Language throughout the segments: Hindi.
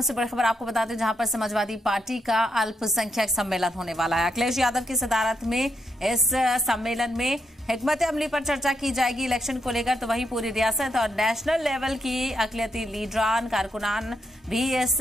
सबसे बड़ी खबर आपको बता दें, जहाँ पर समाजवादी पार्टी का अल्पसंख्यक सम्मेलन होने वाला है। अखिलेश यादव की सदारत में, इस सम्मेलन में हिकमत अमली पर चर्चा की जाएगी इलेक्शन को लेकर तो वहीं पूरी रियासत और नेशनल लेवल की अकलियती लीडरान कारकुनान भी इस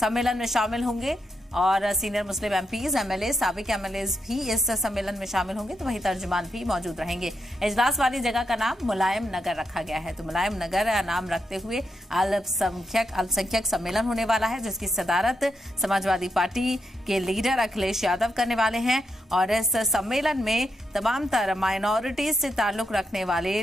सम्मेलन में शामिल होंगे। और सीनियर मुस्लिम एमपीज, एमएलए, सबक एमएलए भी इस सम्मेलन में शामिल होंगे तो वहीं तर्जमान भी मौजूद रहेंगे। इजलास वाली जगह का नाम मुलायम नगर रखा गया है। तो मुलायम नगर नाम रखते हुए अल्पसंख्यक अल्पसंख्यक सम्मेलन होने वाला है, जिसकी सदारत समाजवादी पार्टी के लीडर अखिलेश यादव करने वाले हैं। और इस सम्मेलन में तमाम तर माइनॉरिटीज से ताल्लुक रखने वाले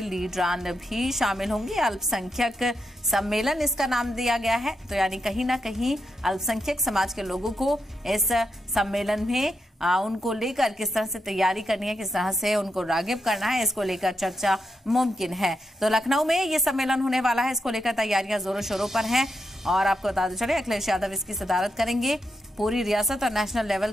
लीडरान भी शामिल होंगे। अल्पसंख्यक सम्मेलन इसका नाम दिया गया है। तो यानी कहीं ना कहीं अल्पसंख्यक समाज के लोगों को इस सम्मेलन में उनको लेकर किस तरह से तैयारी करनी है, किस तरह से उनको रागिब करना है, इसको लेकर चर्चा मुमकिन है। तो लखनऊ में ये सम्मेलन होने वाला है, इसको लेकर तैयारियाँ जोरों शोरों पर हैं। और आपको बता दें चले अखिलेश यादव इसकी सदारत करेंगे। पूरी रियासत और नेशनल लेवल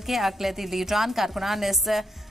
के अकलियती लीडरान कारकुनान इस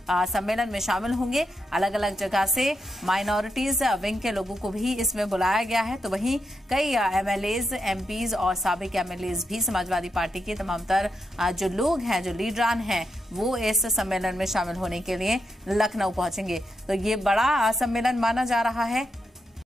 सम्मेलन में शामिल होंगे। अलग अलग जगह से माइनॉरिटीज विंग के लोगों को भी इसमें बुलाया गया है। तो वहीं कई एमएलएज एमपीज और सबक एमएलएज भी समाजवादी पार्टी के तमाम तर जो लोग हैं, जो लीडरान हैं, वो इस सम्मेलन में शामिल होने के लिए लखनऊ पहुँचेंगे। तो ये बड़ा सम्मेलन माना जा रहा है।